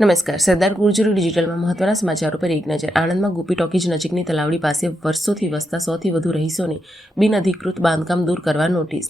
નમસ્કાર. સરદાર ગુર્જર ડિજિટલમાં મહત્વના સમાચારો પર એક નજર. આણંદમાં ગોપી ટોકીજ નજીકની તલાવડી પાસે વર્ષોથી વસતા સોથી વધુ રહીશોને બિનઅધિકૃત બાંધકામ દૂર કરવા નોટિસ.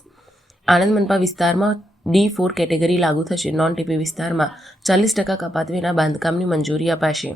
આણંદ મનપા વિસ્તારમાં ડી ફોર કેટેગરી લાગુ થશે. નોન ટીપી વિસ્તારમાં ચાલીસ ટકા કપાત વિના બાંધકામની મંજૂરી અપાશે.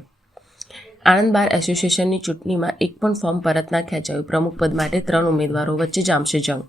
આણંદ બાર એસોસિએશનની ચૂંટણીમાં એક પણ ફોર્મ પરત ના ખેંચાયું. પ્રમુખ પદ માટે ત્રણ ઉમેદવારો વચ્ચે જામશે જંગ.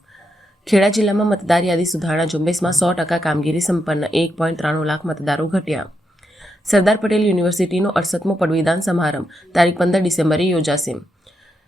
ખેડા જિલ્લામાં મતદાર યાદી સુધારણા ઝુંબેશમાં સો ટકા કામગીરી સંપન્ન. એક પોઈન્ટ ત્રાણું લાખ મતદારો ઘટ્યા. સરદાર પટેલ યુનિવર્સિટીનો અડસઠમો પદવીદાન સમારંભ, તારીખ પંદર ડિસેમ્બરે યોજાશે.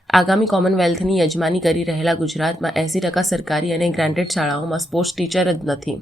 આગામી કોમનવેલ્થની યજમાની કરી રહેલા ગુજરાતમાં એંસી ટકા સરકારી અને ગ્રાન્ટેડ શાળાઓમાં સ્પોર્ટ્સ ટીચર જ નથી.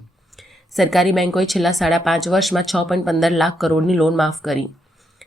સરકારી બેન્કોએ છેલ્લા સાડા પાંચ વર્ષમાં છ પોઈન્ટ પંદર લાખ કરોડની લોન માફ કરી.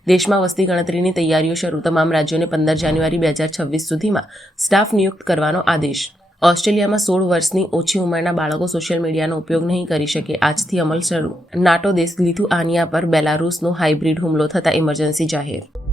દેશમાં વસ્તી ગણતરીની તૈયારીઓ શરૂ, તમામ રાજ્યોને પંદર જાન્યુઆરી બે હજાર છવ્વીસ સુધીમાં સ્ટાફ નિયુક્ત કરવાનો આદેશ. ઓસ્ટ્રેલિયામાં સોળ વર્ષની ઓછી ઉંમરના બાળકો સોશિયલ મીડિયાનો ઉપયોગ નહીં કરી શકે. આજથી અમલ શરૂ નાટો દેશ લિથુઆનિયા પર બેલારુસનો હાઇબ્રિડ હુમલો થતાં ઇમરજન્સી જાહેર